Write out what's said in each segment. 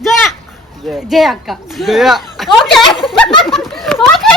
జయ. జయ. అక్క. Jaya. Okay. Okay.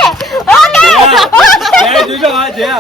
Okay. Jaya. చూసావా? జయ.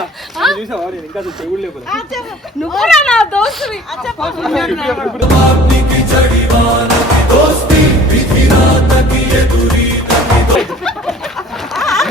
చూసావా? నేను ఇంకా అసలు చెవుడు లేకపోతే. నువ్వు కూడా నా దోస్తువి.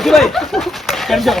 బాయ్ కనిషం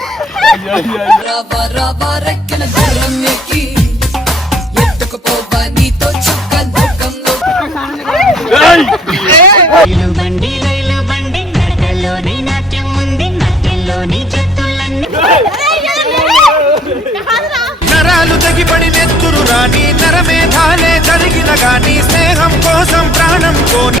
నరాలు తెగిపడి నెత్తురు రాని నరమేధాలే జరిగిన గాని స్నేహం కోసం ప్రాణం కోని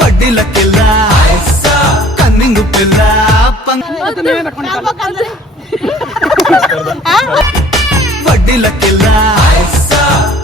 వడ్డీలకెల్లా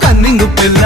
కన్నింగు పిల్ల కన్నింగు పిల్ల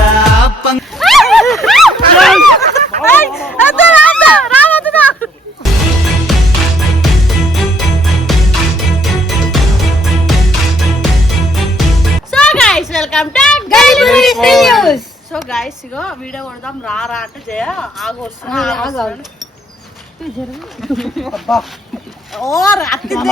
సో గైస్ ఇగో వీడియో కొడదాం రారా అంటే జయ ఆగు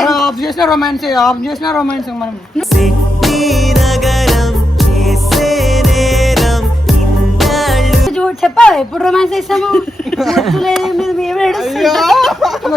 ఆఫ్ చేసిన రొమాన్స్ ఆఫ్ చేసిన రొమాన్స్ మనం. నగరం చేసే నేరం చూ- చెప్పాలి ఎప్పుడు రొమాన్స్ ఏడుస్తున్నాం.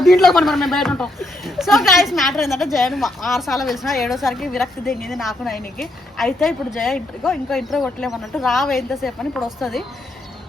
దీంట్లో మనం మనం బయట ఉంటాం. సో గైస్ మ్యాటర్ ఏంటంటే జయను ఆరు సార్లు పిలిచిన ఏడోసారికి విరక్తి దిగింది నాకు నైనికి. అయితే ఇప్పుడు జయ ఇంటర్గో ఇంకో ఇంటర్వ్యూ కొట్టలేమన్నట్టు రావు ఎంతసేపు అని ఇప్పుడు వస్తుంది.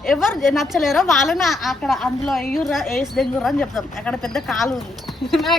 ఎవరు నచ్చలేరో వాళ్ళని అక్కడ అందులో ఎయ్యుర్రా వేసి దెంగుర్రా అని చెప్తాం. అక్కడ పెద్ద కాలు ఉంది.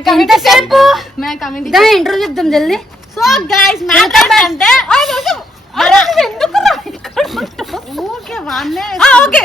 ఇంటర్వ్యూ చెప్తాం జల్దీ. సో గైస్ మ్యాటర్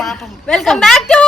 పాపం. Welcome back to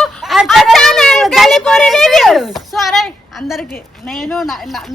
Galipuri reviews so అరే అందరికి నేను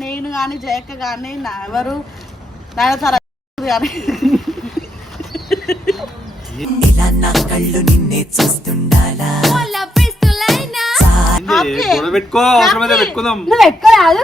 నేను కానీ జయక్క కానీ నా ఎవరు? నయనతార కానీ ఇలా నా కళ్ళు నిన్నే చూస్తుండాలా పెట్టుకో అవసరమైతే పెట్టుకుందాం. నువ్వు ఎక్కడ రాదు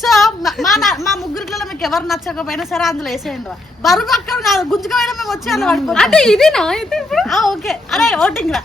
సో మా- మా నా- మా ముగ్గురిలో మీకు ఎవరు నచ్చకపోయినా సరే అందులో వేసేయండి రా. బరువు పక్కన కాదు గుంజుకపోయినా మేము వచ్చి అందులో పడిపోతాం. అంటే ఇది నా అయితే ఇప్పుడు? ఓకే. అరే ఓటింగ్ రా.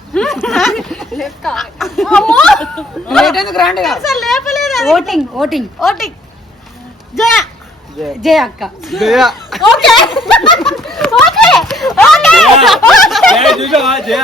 లేపలేదు. Voting voting. Voting. Jaya. Jaya. అక్క. Jaya. Okay. Okay. Okay. Jaya.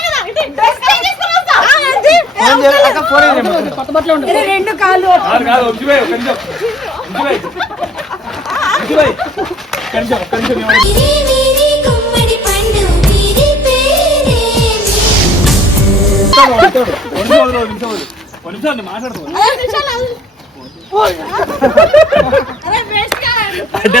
waste గా. అంటే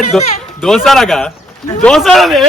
దోసారాగా? దోసారని?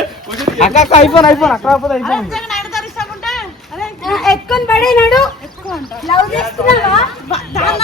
అక్క ఐఫోన్ ఐఫోన్ అక్కడ నిజంగా నైన్తార ఇస్తామంటే, అరే, ఎక్కువ పడేనాడు ఎక్కువ అంట. లవ్ చేస్తున్నావా బ- దాన్న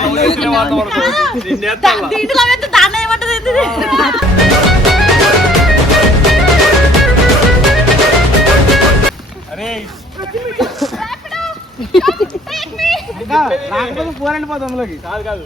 నిన్నే దా- దీంట్లో దాన్న ఏమంటది? అరే ఫోన్ వెళ్ళిపోతాం అందులోకి కాదు కాదు.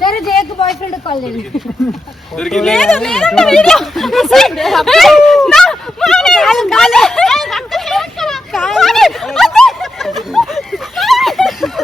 సరే, జయకు బాయ్ ఫ్రెండ్ కాల్ చేయండి లేదు, లేదంట వీడియో. ఏయ్, నా, మానే. ఏయ్, రక్తం చేస్తారా? మానే, వద్దే. అయ్యో, అయ్యో, అయ్యో. అయ్యో, అయ్యో. ఏయ్! నా దగ్గరికి రాలేదు. అదే నేను భయపడుతున్నా. ఎత్తుకవుతుంది అనుకున్నా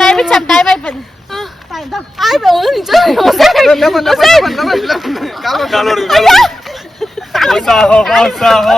టైం ఇచ్చాం, టైం అయిపోయింది టైం దా. అయిపోయింది. నిజం. కాలు పడుకో, కాలు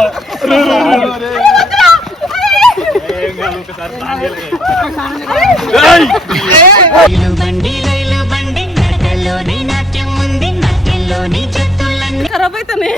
ఖరాబ్ అవుతానే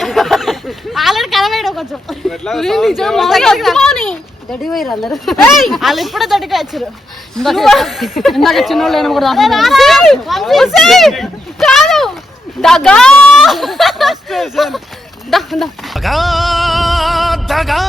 ఆల్రెడీ కలవేయడం కొంచెం. దడి పోయిరు అందరు. వాళ్ళు ఇప్పుడే దొడ్డికి వచ్చారు ఇందాక చిన్నోళ్ళు లేని కూడా కాదు! దగ్గా దగా దగా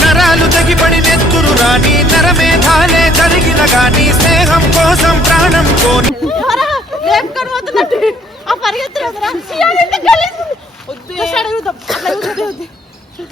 నరాలు తెగిపడి నెత్తురు రాని నరమేధాలే జరిగిన గాని స్నేహం కోసం ప్రాణం కోని.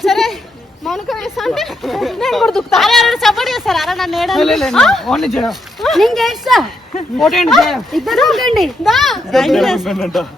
సరే మౌనిక వేస్తా అంటే నేను కూడా దుక్కుతా. ఓన్లీ చేయడం నేను చేస్తా. ఓటేండి ఇద్దరు ఓటండి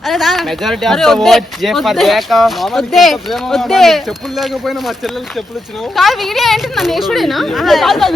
అరే దా. మెజారిటీ ఆఫ్ ద ఓట్ జే ఫర్ జేక వద్దే వద్దే. చెప్పులు లేకపోయినా మా చెల్లెలు చెప్పులు ఇచ్చినావు కాదు వీడియో ఏంటి నన్ను వేసుడేనా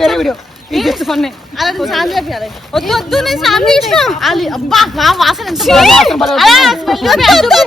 వేరే వీడియో. ఇది జస్ట్ ఫన్నే. అరే నువ్వు సాయం చేయాలి. వద్దు వద్దు నేను సాయం చేసిన అది అబ్బా మా వాసన ఎంత చూపి, అది చూపి, అది చూపి,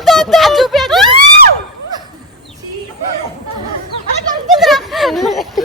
అది చూపి. అరే, కలుపుతుందిరా. ఏయ్! ఏయ్, ఆగు, ఆగు. చిన్నడా చిన్నడా వీడెందుకు వస్తాడు? ఆ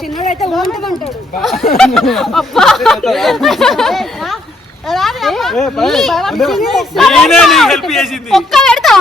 చిన్నడైతే నీకు హెల్ప్ చేసింది. ఒక్క పెడతా.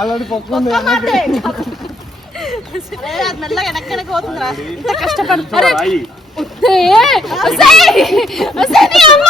ఆల్రెడీ అది మెల్లగా వెనక్కి పోతుందిరా. ఇంత కష్టపడుతున్నా. వద్దే వస్తే వస్తే నీ అమ్మ.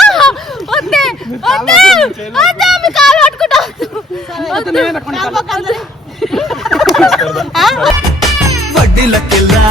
వద్దే వద్దే వద్దే మీ కాలు పట్టుకుంటా. వడ్డీలకెల్లా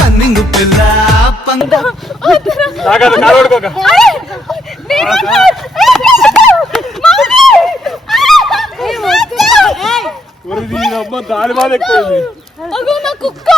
కన్నింగు పిల్ల దీని బాధ ఎక్కువైంది. కుక్క.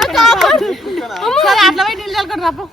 అట్లా రాపు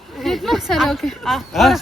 సరే ఓకే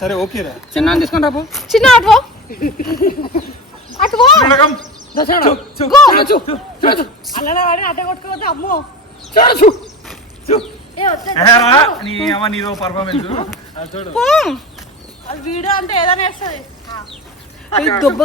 సరే ఓకేరా చిన్న తీసుకొని రాపు చిన్న అటు పో. అటు వీడియో అంటే ఏదైనా వేస్తుంది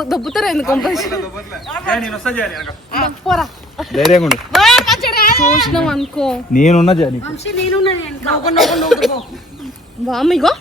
దొబ్బుతారా ఎందుకు ధైర్యంగా. చూసినాం అనుకో. నేనున్నా వామిగో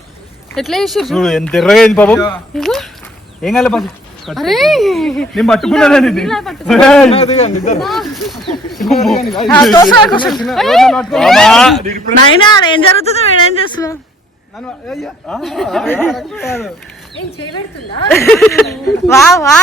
ఎట్లా చేసి చూడు ఎంత ఎర్రగా అయింది పాపం. ఏం కాలే పాపం. అరే. నేను పట్టుకున్నాను ఇది నాయనా ఏం జరుగుతుందో వీడేం చేస్తున్నావు వా వా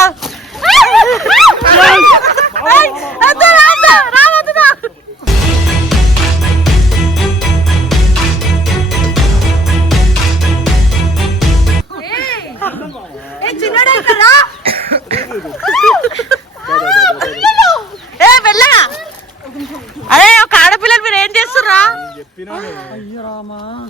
చేస్తుర్రా?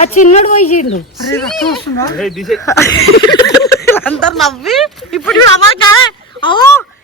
ఆ చిన్నడు పోయి చీడు అందరు నవ్వి ఇప్పుడు అమ్మాయి కాదే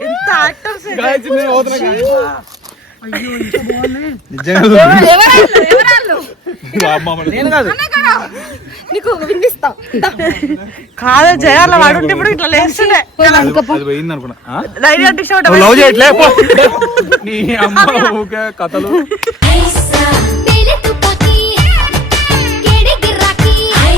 ఎంత యాక్టర్స్ కాదు. నీకు వినిపిస్తా. కాదు జయాల వాడుంటే ఇప్పుడు ఇట్లా లేస్తుండే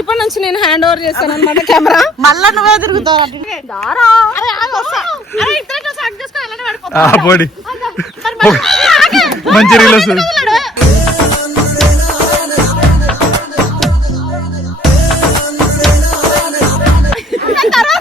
ఇప్పటి నుంచి నేను హ్యాండ్ ఓవర్ చేస్తాను అనమాట కెమెరా. మళ్ళా నువ్వే తిరుగుతావు ఇటు. అరే, ఆగు, వస్తా. అరే, ఇద్దరు ఇట్లా సాగు చేసుకొని అలానే పడిపోతా. ఆ, పోడి మరి మళ్ళీ- ఆగే. మంచి రీల్ వస్తుంది వదలడు.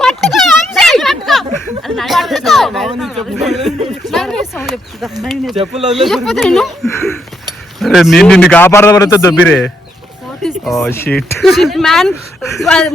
పట్టుకో, వంశీ, పట్టుకో. అరే, నాయనా, చెప్పులు చెప్పదు నేను నిన్ను కాపాడదామని దొబ్బిరే ఓ షీట్ మ్యాన్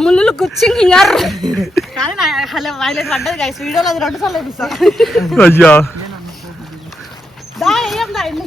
ముళ్ళు కానీ హలో వైలెట్ పడ్డది గైస్ వీడియోలో అది రెండు సార్లు అయ్యా దా ఏం దా ఎన్ని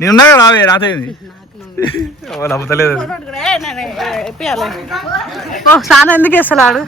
నేనున్నా రావే నాతో ఏంది నమ్మతలేదు ఓ చాలా ఎందుకు వేస్తలాడు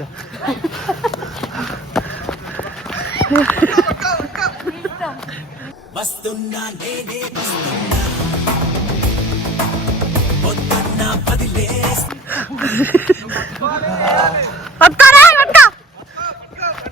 పట్టుకోరా, పట్టుకో.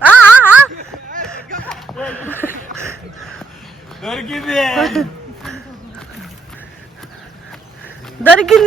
ఆ, ఆ, ఆ. దొరికింది దొరికింది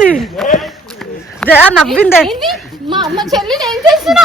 జయ నవ్విందే మా అమ్మ చెల్లిని ఏం చేస్తున్నా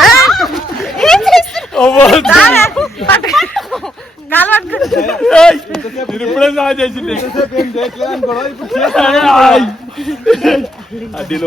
ఇప్పుడే చేసింది.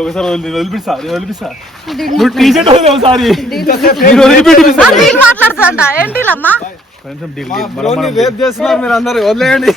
ఒకసారి వదిలిపిస్తా నేను వదిలిపిస్తా. నువ్వు టీ షర్ట్ ఒకసారి. ఏంటి అమ్మా రేప్ చేస్తున్నారు మీరు అందరు వదిలేయండి.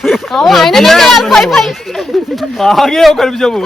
ఆగే ఒక నిమిషము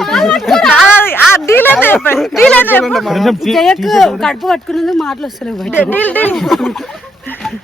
కడుపు పట్టుకున్నందుకు మాటలు వస్తలేవు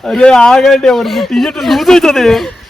అరే ఆగండి లూజ్ అవుతుంది.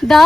దా.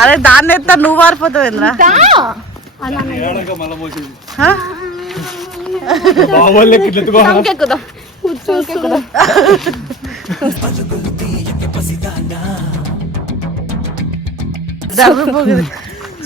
అరే దాన్ని ఎత్తా నువ్వు మారిపోతావు ఇంద్రా?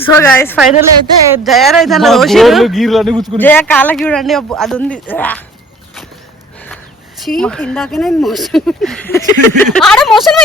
సో గైస్ ఫైనల్ అయితే జయ అయితే మా రోషిరు గోర్లు గీర్లు అన్ని గుచ్చుకుని. జయ కాళ్ళకి చూడండి అది ఉంది చీ ఇందాకనే మోసం ఆడ మోషన్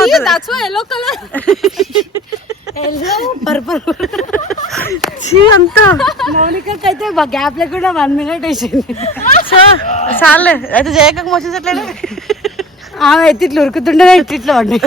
అవుతుంది ఎల్లో కలర్ పర్పల్ చీ అంతా. మౌనికకి అయితే గ్యాప్ లేకుండా వన్ మినిట్ వేసింది. సో చాలే. అయితే జయకకు మోసేసట్లేదు ఆమె అయితే ఇట్లా ఉరుకుతుండే ఇట్లా పడ్డాయి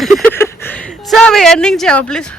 సో మీ ఎండింగ్ చేయవా ప్లీజ్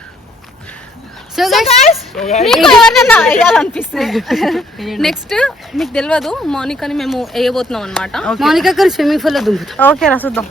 సో మీకు వేయాలనిపిస్తుంది నెక్స్ట్ మీకు తెలియదు మౌనికని మేము వేయబోతున్నాం అనమాట మౌనిక గారు స్విమ్మింగ్ పూల్లో దుంకుతాం ఓకే రా చూద్దాం.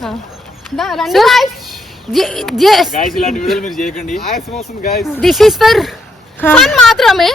దిస్ ఈస్ ఫర్ ఫన్ మాత్రమే.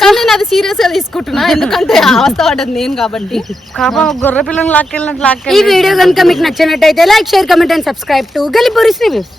కానీ నేను అది సీరియస్గా తీసుకుంటున్నా. ఎందుకంటే అవస్థ పడ్డది నేను కాబట్టి. కాపా గొర్రె పిల్లని లాక్కెళ్ళినట్టు ఈ లాక్కెళ్ళి వీడియో కనుక మీకు నచ్చినట్టయితే like share comment and subscribe to Galipuri reviews.